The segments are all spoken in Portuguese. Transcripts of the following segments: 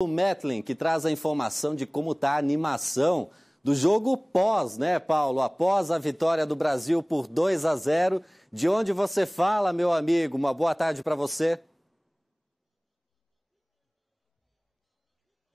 O Metlin, que traz a informação de como está a animação do jogo pós, né, Paulo? Após a vitória do Brasil por 2 a 0. De onde você fala, meu amigo? Uma boa tarde para você.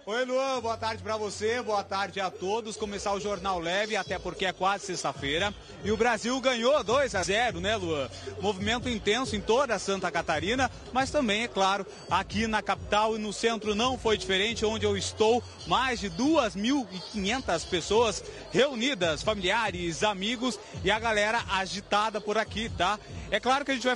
Oi, Luan, boa tarde para você, boa tarde a todos. Começar o Jornal Leve, até porque é quase sexta-feira. E o Brasil ganhou 2 a 0, né, Luan? Movimento intenso em toda Santa Catarina, mas também, é claro, aqui na capital e no centro não foi diferente, onde eu estou. Mais de 2.500 pessoas reunidas, familiares, amigos e a galera agitada por aqui, tá? É claro que a gente vai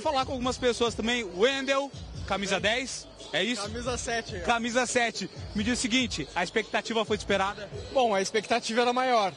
falar com algumas pessoas também. Wendel, camisa 10. É isso? Camisa 7. Camisa 7. Me diz o seguinte, a expectativa foi esperada? Bom, a expectativa era maior.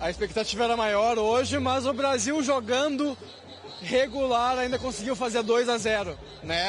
A expectativa era maior hoje, mas o Brasil jogando regular ainda conseguiu fazer 2 a 0 né?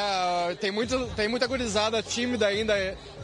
Tem, muito, tem muita gurizada tímida ainda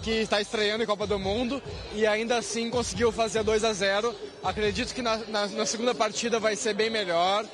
que está estreando em Copa do Mundo e ainda assim conseguiu fazer 2 a 0 Acredito que na, na, na segunda partida vai ser bem melhor.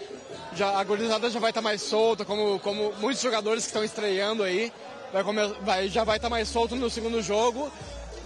Já, a gurizada já vai estar mais solta, como, como muitos jogadores que estão estreando aí vai, come... vai já vai estar tá mais solto no segundo jogo.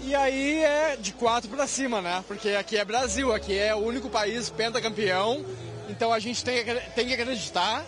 E aí é de quatro para cima, né? Porque aqui é Brasil, aqui é o único país pentacampeão. Então a gente tem, tem que acreditar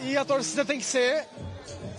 e a torcida tem que ser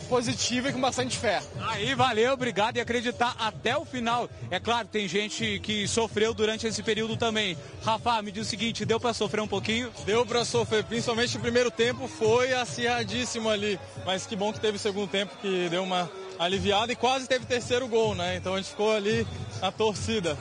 positiva e com bastante fé. Aí, valeu, obrigado e acreditar até o final. É claro, tem gente que sofreu durante esse período também. Rafa, me diz o seguinte, deu para sofrer um pouquinho? Deu para sofrer, principalmente o primeiro tempo foi acirradíssimo ali, mas que bom que teve o segundo tempo que deu uma aliviada e quase teve terceiro gol, né? Então a gente ficou ali a torcida.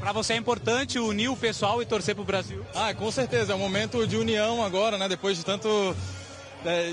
Para você é importante unir o pessoal e torcer para o Brasil? Ah, com certeza, é um momento de união agora, né? Depois de tanto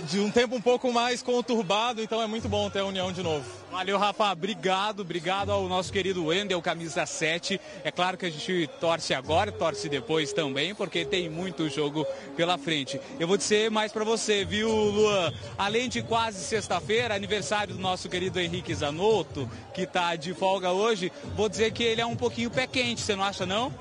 de um tempo um pouco mais conturbado, então é muito bom ter a união de novo. Valeu, Rafa. Obrigado, obrigado ao nosso querido Wendel, camisa 7. É claro que a gente torce agora, torce depois também, porque tem muito jogo pela frente. Eu vou dizer mais para você, viu, Luan? Além de quase sexta-feira, aniversário do nosso querido Henrique Zanotto, que tá de folga hoje, vou dizer que ele é um pouquinho pé quente, você não acha não?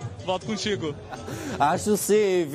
Volto contigo. Acho sim.